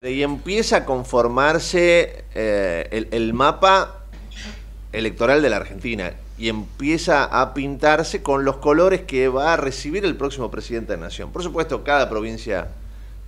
Y empieza a conformarse eh, el, mapa electoral de la Argentina y empieza a pintarse con los colores que va a recibir el próximo presidente de la Nación. Por supuesto, cada provincia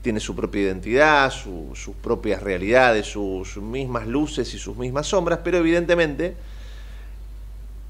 tiene su propia identidad, sus propias realidades, sus mismas luces y sus mismas sombras, pero evidentemente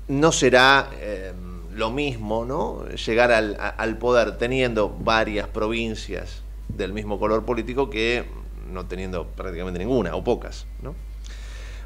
no será eh, lo mismo ¿no? llegar al, al, poder teniendo varias provincias del mismo color político que no teniendo prácticamente ninguna o pocas. ¿no?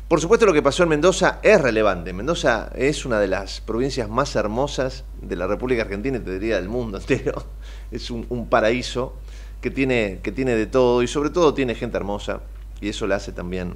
Por supuesto lo que pasó en Mendoza es relevante. Mendoza es una de las provincias más hermosas de la República Argentina y te diría del mundo entero. Es un, paraíso que tiene, que tiene de todo y sobre todo tiene gente hermosa y eso la hace también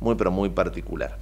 muy pero muy particular.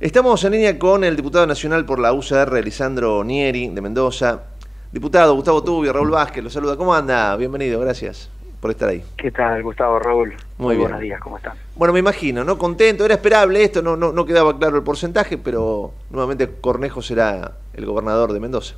Estamos en línea con el diputado nacional por la UCR, Lisandro Nieri, de Mendoza. Diputado Gustavo Tubio, Raúl Vázquez, lo saluda. ¿Cómo anda? Bienvenido, gracias por estar ahí. ¿Qué tal, Gustavo, Raúl? Muy, buenos días, ¿cómo están? Bueno, me imagino, ¿no? Contento, era esperable esto, no, no, no quedaba claro el porcentaje, pero nuevamente Cornejo será el gobernador de Mendoza.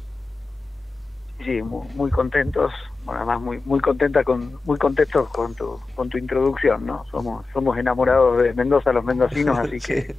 Sí, muy, contentos, bueno, además muy muy contenta con muy contentos con tu con tu introducción, ¿no? Somos somos enamorados de Mendoza los mendocinos, así que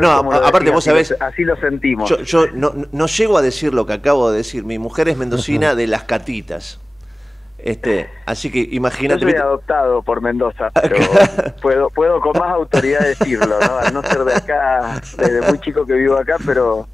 no, aparte vos sabés, así lo sentimos. Yo, no, no, llego a decir lo que acabo de decir. Mi mujer es mendocina de las catitas. Este, así que imagínate. Yo soy adoptado por Mendoza, pero puedo, puedo con más autoridad decirlo, ¿no? Al no ser de acá, desde muy chico que vivo acá, pero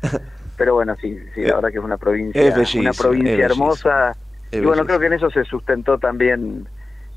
pero bueno, sí, sí, la verdad que es una provincia, una provincia hermosa. y bueno, creo que en eso se sustentó también,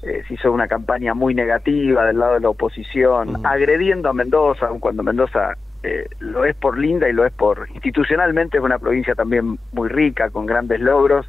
eh, se hizo una campaña muy negativa del lado de la oposición, agrediendo a Mendoza, aun cuando Mendoza eh, lo es por linda y lo es por institucionalmente es una provincia también muy rica, con grandes logros,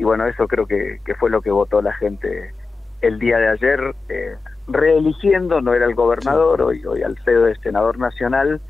y bueno, eso creo que, que fue lo que votó la gente el día de ayer, eh, reeligiendo, no era el gobernador, hoy, hoy al CEO de senador nacional,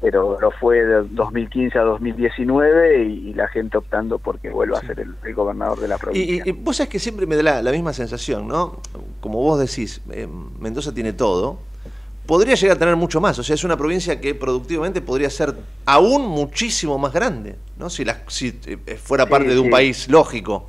pero lo fue de 2015 a 2019 y, la gente optando porque vuelva a ser el, gobernador de la provincia. Y, vos sabés que siempre me da la, misma sensación, ¿no? Como vos decís, eh, Mendoza tiene todo, podría llegar a tener mucho más, o sea, es una provincia que productivamente podría ser aún muchísimo más grande, ¿no? Si, la, si eh, fuera parte de un país lógico.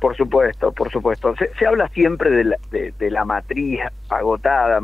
Por supuesto, por supuesto. Se, habla siempre de la, de, la matriz agotada.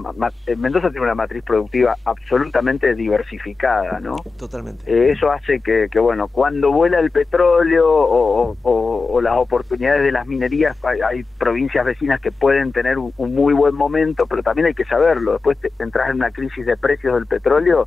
Eh, Mendoza tiene una matriz productiva absolutamente diversificada, ¿no? Totalmente. Eh, eso hace que, que, bueno, cuando vuela el petróleo o, o, las oportunidades de las minerías, hay, provincias vecinas que pueden tener un, muy buen momento, pero también hay que saberlo. Después te, entras en una crisis de precios del petróleo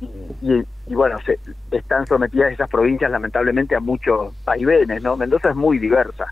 y, y, bueno, se, están sometidas esas provincias lamentablemente a muchos vaivenes, ¿no? Mendoza es muy diversa,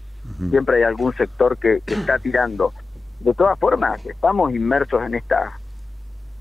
siempre hay algún sector que, está tirando. De todas formas, estamos inmersos en esta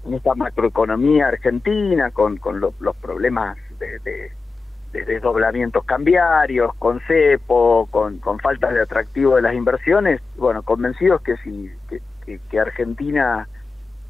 en esta macroeconomía argentina con, con los problemas de, de, desdoblamientos cambiarios, con cepo, con, con faltas de atractivo de las inversiones, bueno, convencidos que si que, que Argentina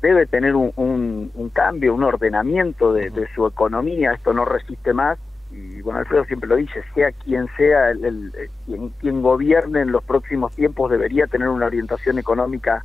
debe tener un, un, cambio, un ordenamiento de, su economía, esto no resiste más, y bueno, Alfredo siempre lo dice, sea quien sea, el, quien, quien, gobierne en los próximos tiempos debería tener una orientación económica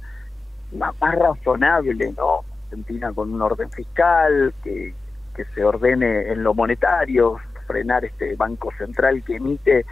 más, razonable, ¿no? Argentina con un orden fiscal, que, que se ordene en lo monetario, frenar este Banco Central que emite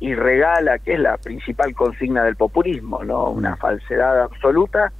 y regala, que es la principal consigna del populismo, ¿no? Una falsedad absoluta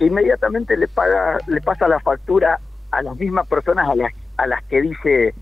inmediatamente le paga, le pasa la factura a las mismas personas a las, a las que dice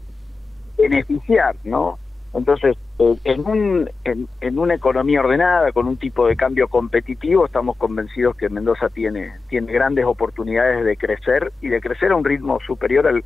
beneficiar, ¿no? Entonces, eh, en, un, en, una economía ordenada, con un tipo de cambio competitivo, estamos convencidos que Mendoza tiene, tiene grandes oportunidades de crecer y de crecer a un ritmo superior al,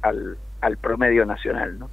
al, promedio nacional. ¿no?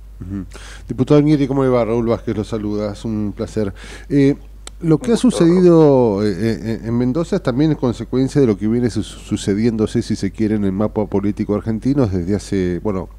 Diputado Nieri, ¿cómo le va? Raúl Vázquez lo saluda, es un placer. Eh, lo que ha sucedido eh, eh, en Mendoza es también consecuencia de lo que viene sucediéndose, si se quiere, en el mapa político argentino desde hace, bueno,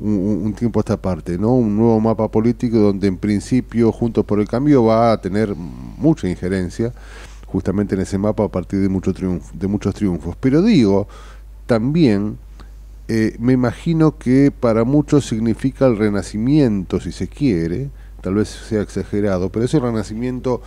un, tiempo a esta parte, ¿no? Un nuevo mapa político donde en principio Juntos por el Cambio va a tener mucha injerencia justamente en ese mapa a partir de, mucho de muchos triunfos. Pero digo, también eh, me imagino que para muchos significa el renacimiento, si se quiere, tal vez sea exagerado, pero ese renacimiento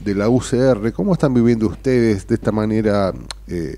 de la UCR, ¿cómo están viviendo ustedes de esta manera eh,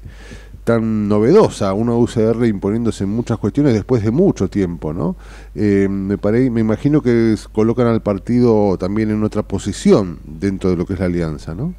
tan novedosa, una UCR imponiéndose en muchas cuestiones después de mucho tiempo, ¿no? Eh, me, me imagino que colocan al partido también en otra posición dentro de lo que es la alianza, ¿no?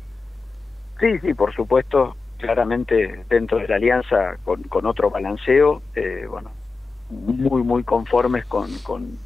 Sí, sí, por supuesto. claramente dentro de la alianza con, otro balanceo, eh, bueno, muy, muy conformes con, con,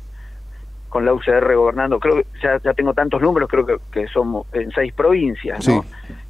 con la UCR gobernando. Creo que ya, ya tengo tantos números, creo que, que somos en seis provincias, ¿no?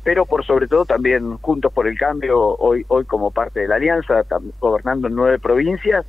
Pero por sobre todo también Juntos por el Cambio, hoy, hoy como parte de la alianza, gobernando en nueve provincias,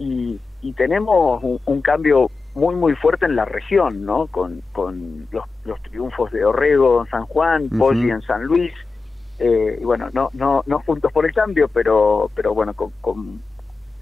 y, y tenemos un, un cambio muy muy fuerte en la región, ¿no? Con, con los, los triunfos de Orrego en San Juan, uh en San Luis, eh, y bueno, no, no, no juntos por el cambio, pero, pero bueno, con, con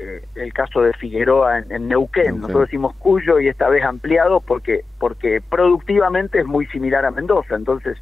eh, el caso de Figueroa en, Neuquén. Nosotros decimos Cuyo y esta vez ampliado porque, porque productivamente es muy similar a Mendoza. Entonces,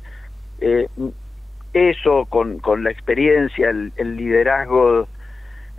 eh, eso con, con la experiencia, el, el liderazgo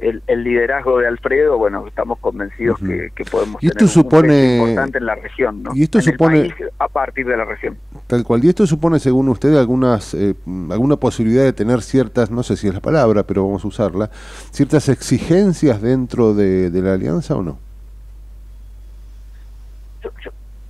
el, liderazgo de Alfredo, bueno, estamos convencidos que, podemos y esto tener supone, un importante en la región, ¿no? Y esto supone a partir de la región. Tal cual. Y esto supone, según usted, algunas eh, alguna posibilidad de tener ciertas, no sé si es la palabra, pero vamos a usarla, ciertas exigencias dentro de, la alianza o no.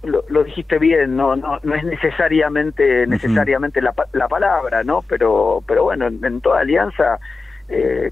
lo, dijiste bien, no, no, no es necesariamente necesariamente la, la palabra, ¿no? Pero, pero bueno, en, toda alianza eh,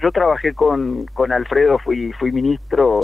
yo, trabajé con, con Alfredo, fui fui ministro,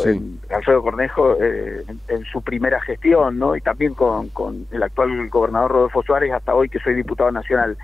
Alfredo Cornejo, eh, en, su primera gestión, ¿no? Y también con, con el actual gobernador Rodolfo Suárez, hasta hoy que soy diputado nacional.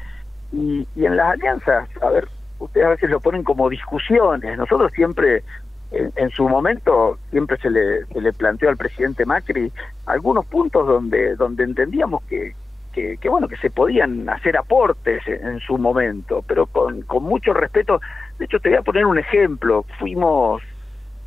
Y, y en las alianzas, a ver, ustedes a veces lo ponen como discusiones. Nosotros siempre, en, su momento, siempre se le, se le planteó al presidente Macri algunos puntos donde, donde entendíamos que, que, bueno, que se podían hacer aportes en, su momento, pero con, con mucho respeto. De hecho, te voy a poner un ejemplo. Fuimos,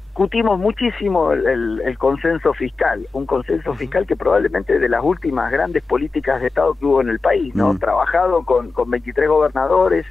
discutimos muchísimo el, el, consenso fiscal, un consenso fiscal que probablemente de las últimas grandes políticas de Estado que hubo en el país, ¿no? Trabajado con, con 23 gobernadores,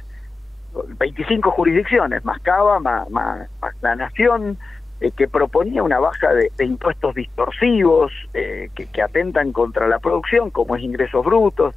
25 jurisdicciones, más Cava, más, más la Nación, eh, que proponía una baja de, impuestos distorsivos eh, que, atentan contra la producción, como es ingresos brutos.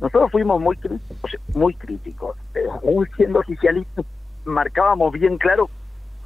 Nosotros fuimos muy críticos, muy críticos. aún siendo oficialistas, marcábamos bien claro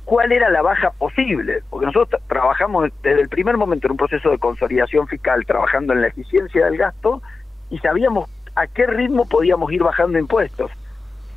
cuál era la baja posible, porque nosotros trabajamos desde el primer momento en un proceso de consolidación fiscal, trabajando en la eficiencia del gasto, y sabíamos a qué ritmo podíamos ir bajando impuestos.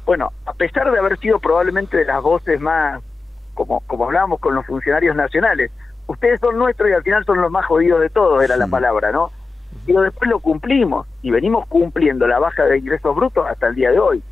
Bueno, a pesar de haber sido probablemente de las voces más como, como hablábamos con los funcionarios nacionales, ustedes son nuestros y al final son los más jodidos de todos, era la palabra, ¿no? Y después lo cumplimos y venimos cumpliendo la baja de ingresos brutos hasta el día de hoy.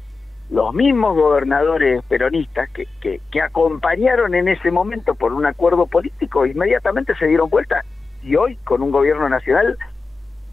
Los mismos gobernadores peronistas que, que, que acompañaron en ese momento por un acuerdo político, inmediatamente se dieron vuelta y hoy con un gobierno nacional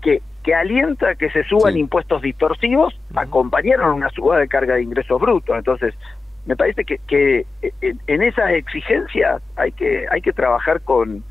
que, que alienta que se suban impuestos distorsivos, acompañaron una subida de carga de ingresos brutos. Entonces, me parece que, que en, esas exigencias hay que hay que trabajar con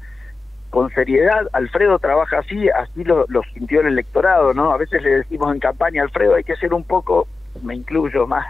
con seriedad. Alfredo trabaja así, así lo, lo, sintió el electorado, ¿no? A veces le decimos en campaña, Alfredo, hay que ser un poco, me incluyo, más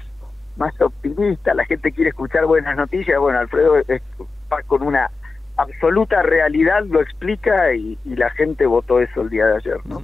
más optimista, la gente quiere escuchar buenas noticias, bueno, Alfredo va con una absoluta realidad, lo explica y, la gente votó eso el día de ayer, ¿no?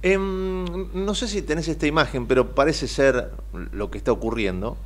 Em, no sé si tenés esta imagen, pero parece ser lo que está ocurriendo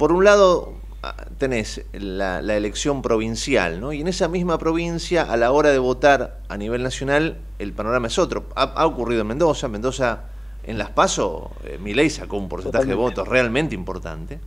por un lado ah, tenés la, elección provincial, ¿no? Y en esa misma provincia, a la hora de votar a nivel nacional, el panorama es otro. Ha, ocurrido en Mendoza. Mendoza, en Las Paso, eh, Milei sacó un porcentaje de votos realmente importante.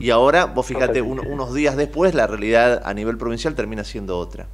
Y ahora, vos fíjate, unos días después, la realidad a nivel provincial termina siendo otra.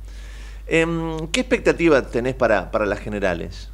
Em, ¿Qué expectativa tenés para, para las generales?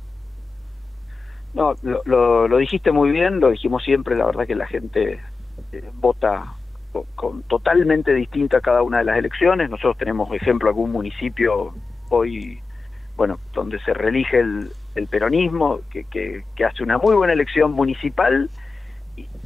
No, lo, lo, dijiste muy bien, lo dijimos siempre, la verdad que la gente eh, vota con, totalmente distinta cada una de las elecciones. Nosotros tenemos, ejemplo, algún municipio hoy, bueno, donde se reelige el, el peronismo, que, que, hace una muy buena elección municipal,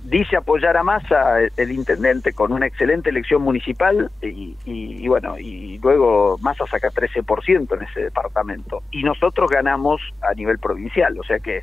dice apoyar a Massa, el, intendente, con una excelente elección municipal, y, y, bueno, y luego Massa saca 13% en ese departamento. Y nosotros ganamos a nivel provincial, o sea que,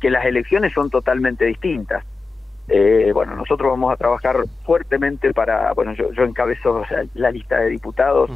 que las elecciones son totalmente distintas. Eh, bueno, nosotros vamos a trabajar fuertemente para, bueno, yo, yo encabezo la lista de diputados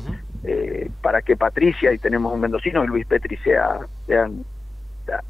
eh, para que Patricia, y tenemos un mendocino, y Luis Petri sea, sean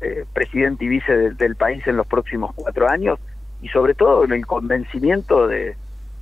eh, presidente y vice del país en los próximos cuatro años, y sobre todo en el convencimiento de,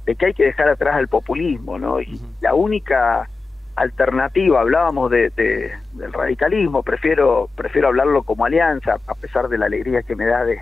que hay que dejar atrás el populismo, ¿no? Y la única alternativa, hablábamos de, del radicalismo, prefiero, prefiero hablarlo como alianza, a pesar de la alegría que me da de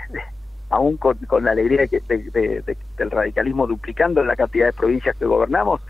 aún con, la alegría que, del radicalismo duplicando la cantidad de provincias que gobernamos,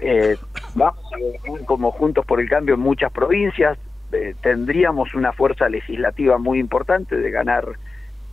eh, vamos a gobernar como Juntos por el Cambio en muchas provincias, eh, tendríamos una fuerza legislativa muy importante de ganar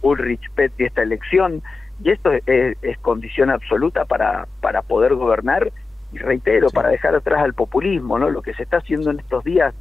Ulrich Petri esta elección, y esto es, es, condición absoluta para, para poder gobernar, y reitero, para dejar atrás al populismo, ¿no? Lo que se está haciendo en estos días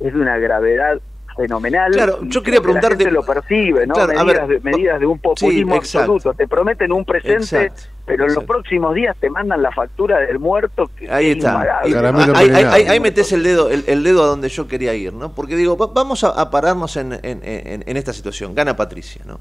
es de una gravedad fenomenal. Claro, yo quería preguntarte. La lo percibe, ¿no? medidas, de, un populismo absoluto. Te prometen un presente, pero en los próximos días te mandan la factura del muerto. ahí está. Ahí, metes el dedo, el, dedo a donde yo quería ir, ¿no? Porque digo, vamos a, pararnos en, en esta situación. Gana Patricia, ¿no?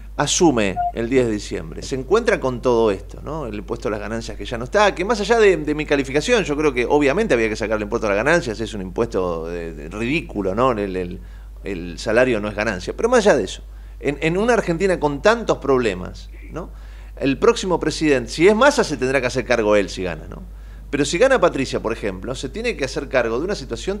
Asume el 10 de diciembre, se encuentra con todo esto, ¿no? El impuesto a las ganancias que ya no está, que más allá de, mi calificación, yo creo que obviamente había que sacar el impuesto a las ganancias, es un impuesto ridículo, ¿no? El, salario no es ganancia, pero más allá de eso, en, una Argentina con tantos problemas, ¿no? El próximo presidente, si es Massa, se tendrá que hacer cargo él si gana, ¿no? Pero si gana Patricia, por ejemplo, se tiene que hacer cargo de una situación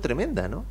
tremenda, ¿no?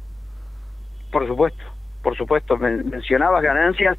Por supuesto, por supuesto, mencionabas ganancias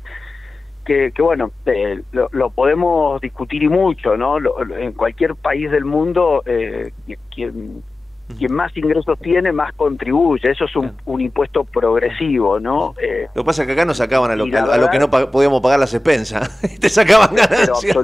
que, bueno, eh, lo, podemos discutir y mucho, ¿no? en cualquier país del mundo, eh, quien, quien más ingresos tiene, más contribuye. Eso es un, impuesto progresivo, ¿no? Eh, lo que pasa es que acá nos sacaban a lo, que, a lo que no podíamos pagar las expensas. Te sacaban ganancias.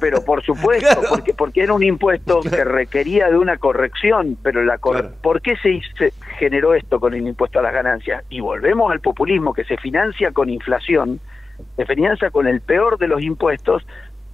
Pero, por supuesto, porque, porque era un impuesto que requería de una corrección, pero la ¿por qué se, se generó esto con el impuesto a las ganancias? Y volvemos al populismo que se financia con inflación de con el peor de los impuestos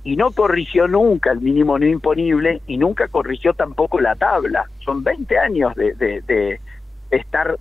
y no corrigió nunca el mínimo no imponible y nunca corrigió tampoco la tabla. Son 20 años de, de, estar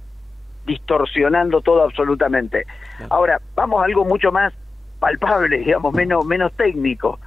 distorsionando todo absolutamente. Ahora, vamos a algo mucho más palpable, digamos, menos, menos técnico.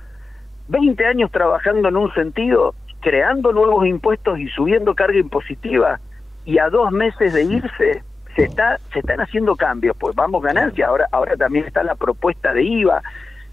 20 años trabajando en un sentido, creando nuevos impuestos y subiendo carga impositiva, y a dos meses de irse, se está se están haciendo cambios, pues vamos ganancia, ahora ahora también está la propuesta de IVA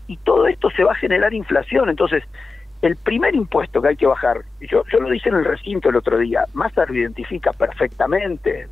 y todo esto se va a generar inflación, entonces el primer impuesto que hay que bajar, yo yo lo dije en el recinto el otro día, Massa lo identifica perfectamente,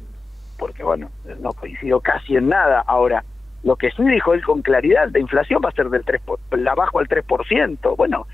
porque bueno, no coincido casi en nada, ahora lo que sí dijo él con claridad, la inflación va a ser del 3 la bajo al 3%, bueno,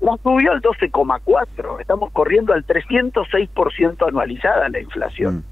la subió al 12,4, estamos corriendo al 306% anualizada la inflación. Mm.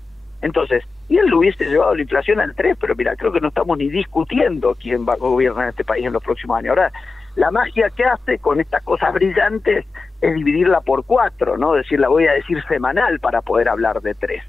Entonces, y él lo hubiese llevado la inflación al 3, pero mira, creo que no estamos ni discutiendo quién va a gobernar este país en los próximos años. Ahora, la magia que hace con estas cosas brillantes es dividirla por cuatro, ¿no? Decir, la voy a decir semanal para poder hablar de tres.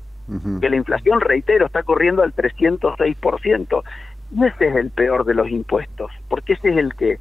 Que la inflación, reitero, está corriendo al 306%. Y ese es el peor de los impuestos, porque ese es el que,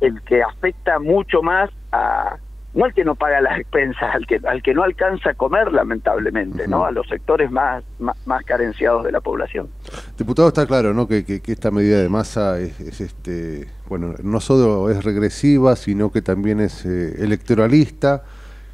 el que afecta mucho más a, no al que no paga las expensas, al que, al que no alcanza a comer, lamentablemente, ¿no? A los sectores más, más, carenciados de la población. Diputado, está claro, ¿no? Que, que, esta medida de masa es, este, bueno, no solo es regresiva, sino que también es eh, electoralista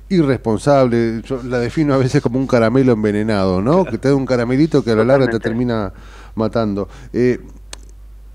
irresponsable, yo la defino a veces como un caramelo envenenado, ¿no? Que te da un caramelito que a la larga te termina matando. Eh,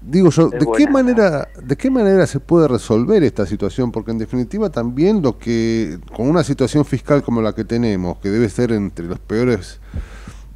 Digo yo, ¿de qué manera de qué manera se puede resolver esta situación? Porque en definitiva también lo que con una situación fiscal como la que tenemos, que debe ser entre los peores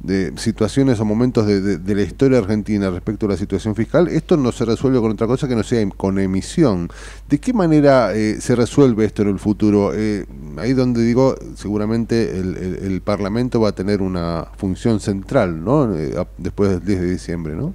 de situaciones o momentos de, la historia argentina respecto a la situación fiscal, esto no se resuelve con otra cosa que no sea con emisión. ¿De qué manera eh, se resuelve esto en el futuro? Eh, ahí donde digo, seguramente el, Parlamento va a tener una función central, ¿no? Eh, después del 10 de diciembre, ¿no?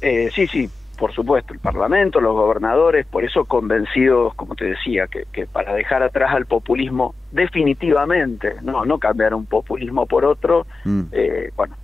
Eh, sí, sí, por supuesto, el Parlamento, los gobernadores, por eso convencidos, como te decía, que, que, para dejar atrás al populismo definitivamente, no, no cambiar un populismo por otro, mm. eh, bueno,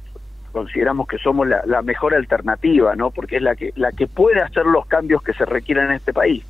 consideramos que somos la, la, mejor alternativa, ¿no? Porque es la que, la que puede hacer los cambios que se requieren en este país.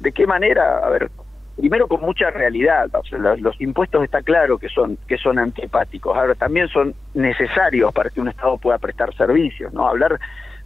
¿De qué manera? A ver, primero con mucha realidad, los, los, impuestos está claro que son, que son antipáticos, ahora también son necesarios para que un Estado pueda prestar servicios, ¿no? Hablar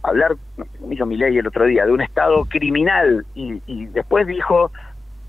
hablar, hizo mi ley el otro día, de un Estado criminal y, después dijo,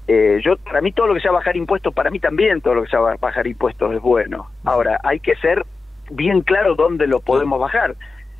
eh, yo para mí todo lo que sea bajar impuestos, para mí también todo lo que sea bajar impuestos es bueno. Ahora, hay que ser bien claro dónde lo podemos bajar.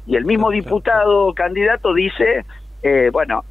Y el mismo diputado candidato dice, eh, bueno,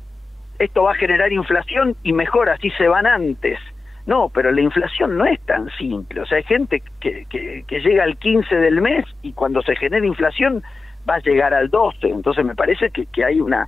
esto va a generar inflación y mejor así se van antes. No, pero la inflación no es tan simple. O sea, hay gente que, que, que llega al 15 del mes y cuando se genera inflación va a llegar al 12. Entonces me parece que, que hay una,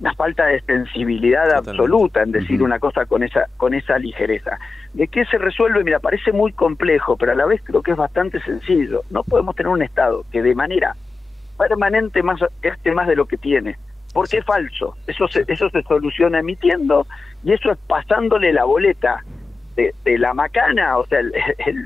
una falta de sensibilidad absoluta en decir una cosa con esa con esa ligereza. ¿De qué se resuelve? Mira, parece muy complejo, pero a la vez creo que es bastante sencillo. No podemos tener un Estado que de manera permanente más gaste más de lo que tiene, porque es falso. Eso se, eso se soluciona emitiendo y eso es pasándole la boleta de, la macana, o sea, el, el,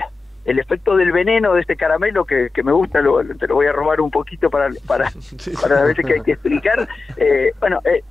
efecto del veneno de este caramelo que, que me gusta, lo, te lo voy a robar un poquito para, para, para las veces que hay que explicar. Eh, bueno, eh,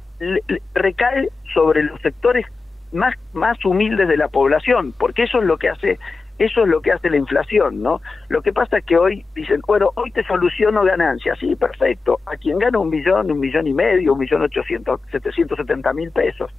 recae sobre los sectores más, más humildes de la población, porque eso es lo que hace eso es lo que hace la inflación, ¿no? Lo que pasa es que hoy dicen, bueno, hoy te soluciono ganancias, sí, perfecto. A quien gana un millón, un millón y medio, un millón ochocientos, setecientos setenta mil pesos.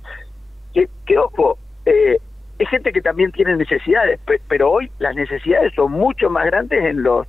Que, que ojo, eh, es gente que también tiene necesidades, pero hoy las necesidades son mucho más grandes en los,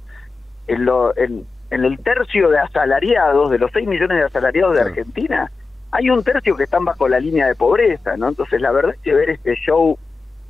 en, lo, en, en el tercio de asalariados, de los seis millones de asalariados de Argentina, hay un tercio que están bajo la línea de pobreza, ¿no? Entonces la verdad es que ver este show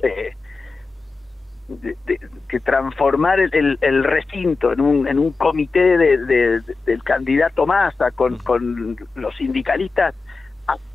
eh, que transformar el, el, recinto en un, en un comité de, del candidato Massa con, con los sindicalistas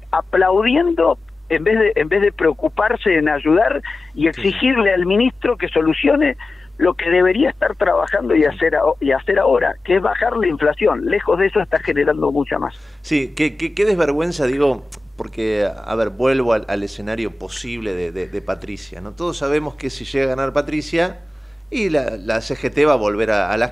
aplaudiendo en vez de en vez de preocuparse en ayudar y exigirle al ministro que solucione lo que debería estar trabajando y hacer y hacer ahora, que es bajar la inflación. Lejos de eso está generando mucha más. Sí, qué, qué desvergüenza, digo, porque, a ver, vuelvo al, escenario posible de, Patricia. ¿no? Todos sabemos que si llega a ganar Patricia, y la, CGT va a volver a, las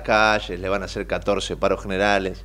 calles, le van a hacer 14 paros generales.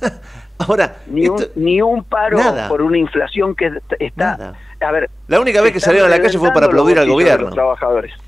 Ahora, ni, un, ni un paro por una inflación que está. A ver, la única vez que salieron a la calle fue para aplaudir al gobierno.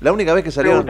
La única vez que salieron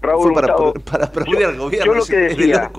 fue para, aplaudir al gobierno. Yo lo que decía,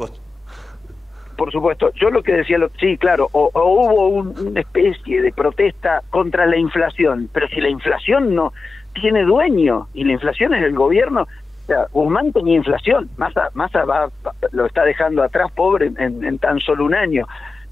por supuesto. Yo lo que decía, sí, claro, o, hubo una especie de protesta contra la inflación, pero si la inflación no tiene dueño y la inflación es el gobierno, o sea, Guzmán tenía inflación, Massa, Massa va, lo está dejando atrás pobre en, tan solo un año.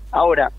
Ahora,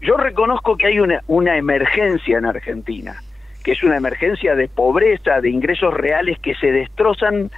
yo reconozco que hay una, una emergencia en Argentina, que es una emergencia de pobreza, de ingresos reales que se destrozan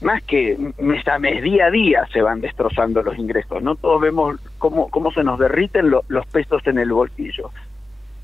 más que mes a mes, día a día se van destrozando los ingresos, ¿no? Todos vemos cómo, cómo se nos derriten los pesos en el bolsillo.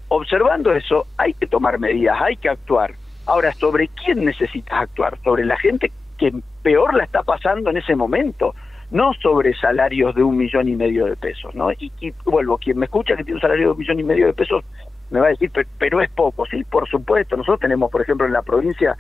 Observando eso, hay que tomar medidas, hay que actuar. Ahora, ¿sobre quién necesitas actuar? Sobre la gente que peor la está pasando en ese momento, no sobre salarios de un millón y medio de pesos, ¿no? Y, y vuelvo, quien me escucha que tiene un salario de un millón y medio de pesos, me va a decir, pero es poco, sí, por supuesto. Nosotros tenemos, por ejemplo, en la provincia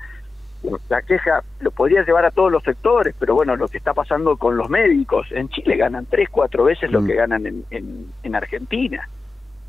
la queja lo podría llevar a todos los sectores, pero bueno, lo que está pasando con los médicos, en Chile ganan tres, cuatro veces lo mm. que ganan en, en, Argentina.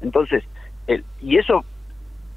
Entonces, el, y eso,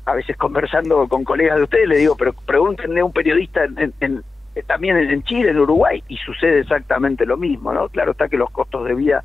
a veces conversando con colegas de ustedes, le digo, pero pregúntenle a un periodista en, también en Chile, en Uruguay, y sucede exactamente lo mismo, ¿no? Claro está que los costos de vida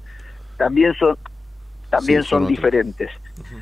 también son también son, diferentes.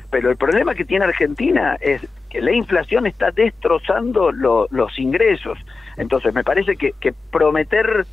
Pero el problema que tiene Argentina es que la inflación está destrozando los ingresos. Entonces, me parece que, prometer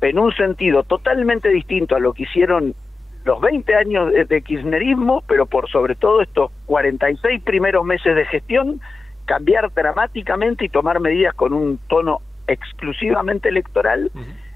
en un sentido totalmente distinto a lo que hicieron los 20 años de, kirchnerismo, pero por sobre todo estos 46 primeros meses de gestión, cambiar dramáticamente y tomar medidas con un tono exclusivamente electoral,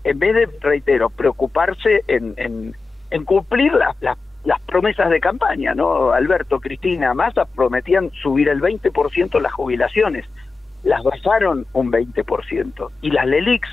en vez de, reitero, preocuparse en, en, cumplir las, las las promesas de campaña, ¿no? Alberto, Cristina, Massa prometían subir el 20% las jubilaciones, las bajaron un 20%, y las LELIX,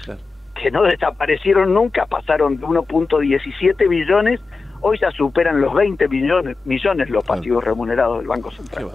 que no desaparecieron nunca, pasaron de 1.17 billones, hoy ya superan los 20 millones, millones los pasivos remunerados del Banco Central.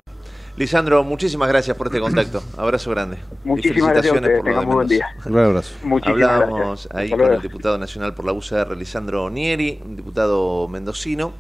Lisandro, muchísimas gracias por este contacto. Abrazo grande. Muchísimas gracias. por muy buen día. Un abrazo. Muchísimas Hablábamos ahí con el diputado nacional por la UCR, Lisandro Nieri, un diputado mendocino.